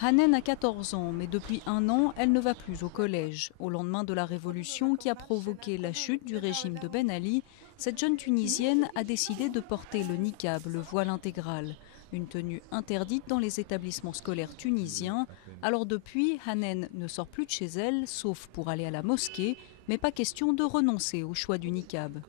Hanen a 14 ans, mais depuis un an, elle ne va plus au collège. Au lendemain de la révolution qui a provoqué la chute du régime de Ben Ali, cette jeune Tunisienne a décidé de porter le niqab, le voile intégral une tenue interdite dans les établissements scolaires tunisiens. Alors depuis, Hanen ne sort plus de chez elle, sauf pour aller à la mosquée, mais pas question de renoncer au choix du niqab.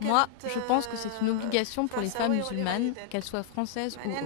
Moi, je pense que c'est une obligation pour les femmes musulmanes, qu'elles soient françaises ou autres.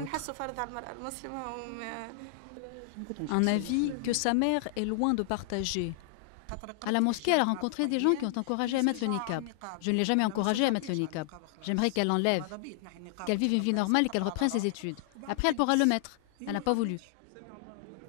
Un avis que sa mère est loin de partager. À la mosquée, elle a rencontré des gens qui ont encouragé à mettre le niqab. Je ne l'ai jamais encouragée à mettre le niqab. J'aimerais qu'elle l'enlève, qu'elle vive une vie normale et qu'elle reprenne ses études. Après, elle pourra le mettre. Elle n'a pas voulu.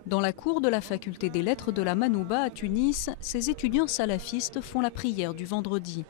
Dans la cour de la faculté des lettres de la Manouba à Tunis, ces étudiants salafistes font la prière du vendredi.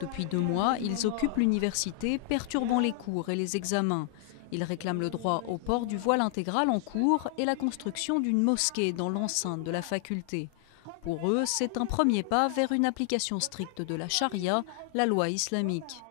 Depuis deux mois, ils occupent l'université, perturbant les cours et les examens. Ils réclament le droit au port du voile intégral en cours et la construction d'une mosquée dans l'enceinte de la faculté. Pour eux, c'est un premier pas vers une application stricte de la charia, la loi islamique.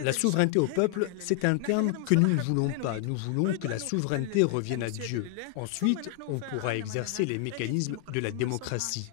La souveraineté au peuple, c'est un terme que nous ne voulons pas. Nous voulons que la souveraineté revienne à Dieu. Ensuite, on pourra exercer les mécanismes de la démocratie.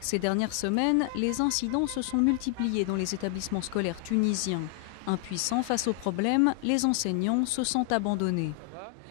Ces dernières semaines, les incidents se sont multipliés dans les établissements scolaires tunisiens. Impuissants face aux problèmes, les enseignants se sentent abandonnés.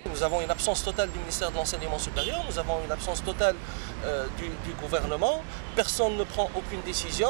Nous avons une absence totale du ministère de l'Enseignement supérieur, nous avons une absence totale euh, du, du gouvernement, personne ne prend aucune décision.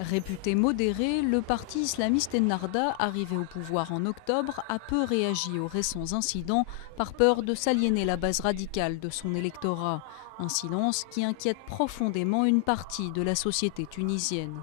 Réputé modéré, le parti islamiste Ennarda, arrivé au pouvoir en octobre, a peu réagi aux récents incidents par peur de s'aliéner la base radicale de son électorat. Un silence qui inquiète profondément une partie de la société tunisienne.